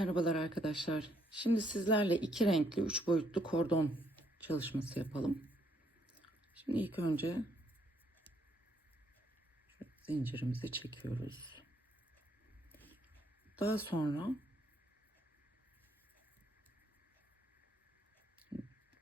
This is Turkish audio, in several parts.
Merhabalar arkadaşlar. Şimdi sizlerle iki renkli, üç boyutlu kordon çalışması yapalım. Şimdi ilk önce zincirimizi çekiyoruz. Daha sonra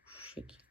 şu şekilde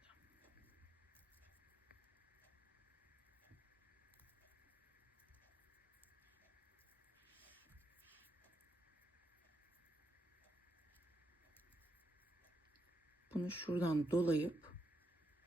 bunu şuradan dolayıp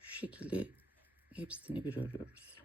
şu şekilde hepsini bir örüyoruz.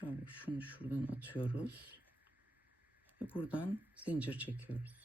Şöyle şunu şuradan atıyoruz. Ve buradan zincir çekiyoruz.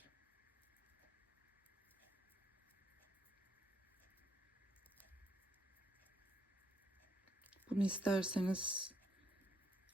Bunu isterseniz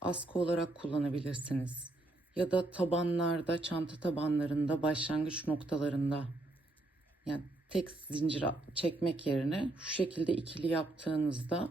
askı olarak kullanabilirsiniz. Ya da tabanlarda, çanta tabanlarında, başlangıç noktalarında yani tek zincir çekmek yerine şu şekilde ikili yaptığınızda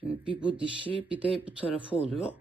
şimdi bir bu dişi bir de bu tarafı oluyor.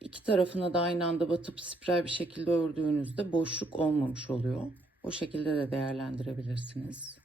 İki tarafına da aynı anda batıp spiral bir şekilde ördüğünüzde boşluk olmamış oluyor. O şekilde de değerlendirebilirsiniz.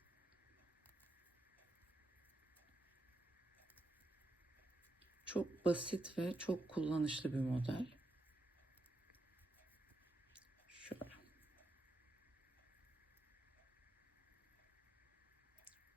Çok basit ve çok kullanışlı bir model. Şöyle.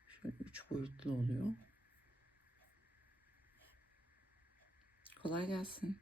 Şöyle üç boyutlu oluyor. Kolay gelsin.